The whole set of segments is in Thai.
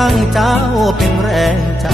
ตั้งเจ้าเป็นแรงใจ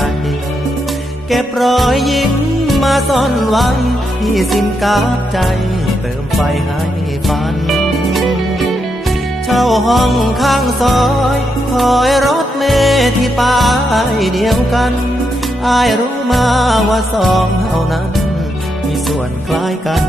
เก็บรอยยิ้มมาซ่อนไว้ที่สินกาบใจ เติมไฟให้ฝัน เช่าห้องข้างซอยคอยรถเมลที่ป้ายเดียวกันอายรู้มาว่าสองเท่านั้น มีส่วนคล้ายกัน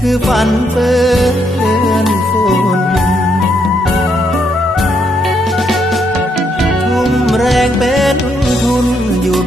คือฝันเปื้อนฝุ่น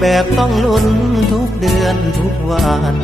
แบบต้องลุ้นทุกเดือนทุกวัน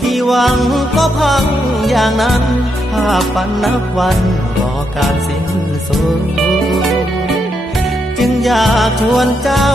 ที่หวังก็พังอย่างนั้นภาพฝันนับวันรอการสิ้นสุดจึงอยากชวนเจ้า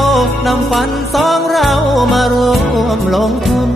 นำฝันสองเรามารวมลงทุน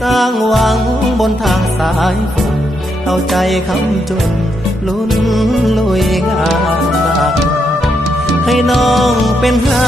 สร้างหวังบนทางสายฝนเข้าใจคำจนลุ้นลุยงานหนักให้น้องเป็นหา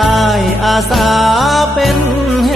อายอาสาเป็นแห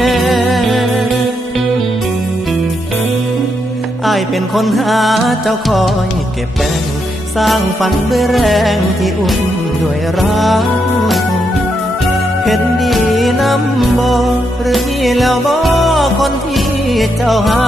อายเป็นคนหาเจ้าคอยเก็บแบงสร้างฝันด้วยแรงที่อุ้มด้วยรักเห็นดีนำบอหรือมีแล้วบอคนที่เจ้าหา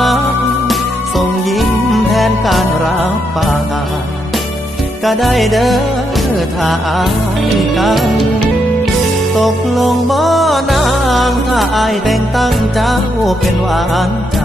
ส่งยิ้มแทนการรับปากก็ได้เด้อถ้าอายกัน ตกลงบ่นางถ้าอายแต่งตั้งเจ้าเป็นหวานใจ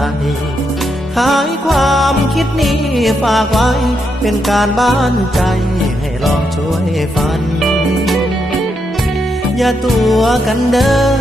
ขายความคิดนี้ฝากไว้ เป็นการบ้านใจให้ลองช่วยฝัน อย่าตัวกันเด้อ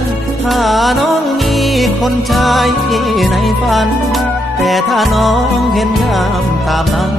ถ้าน้องมีคนชายในฝัน แต่ถ้าน้องเห็นงามตามนั้น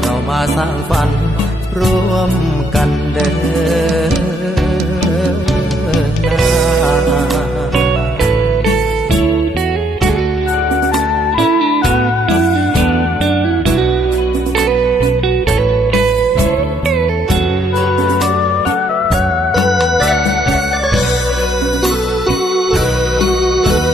เรามาสร้างฝันร่วมกันเด้อ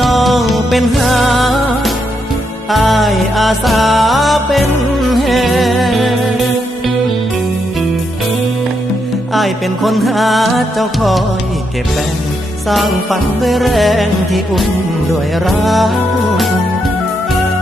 น้องเป็นหาอายอาสาเป็นแหอายเป็นคนหาเจ้าคอยเก็บแบ่งสร้างฝันด้วยแรงที่อุ้มด้วยรัก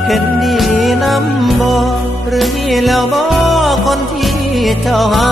เห็นดีน้ำบอหรือมีแล้วบอคนที่เจ้าหา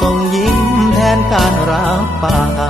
ส่งยิ้มแทนการรับปาก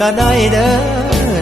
ก็ได้เด้อ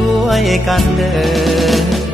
ช่วยกันเด้อ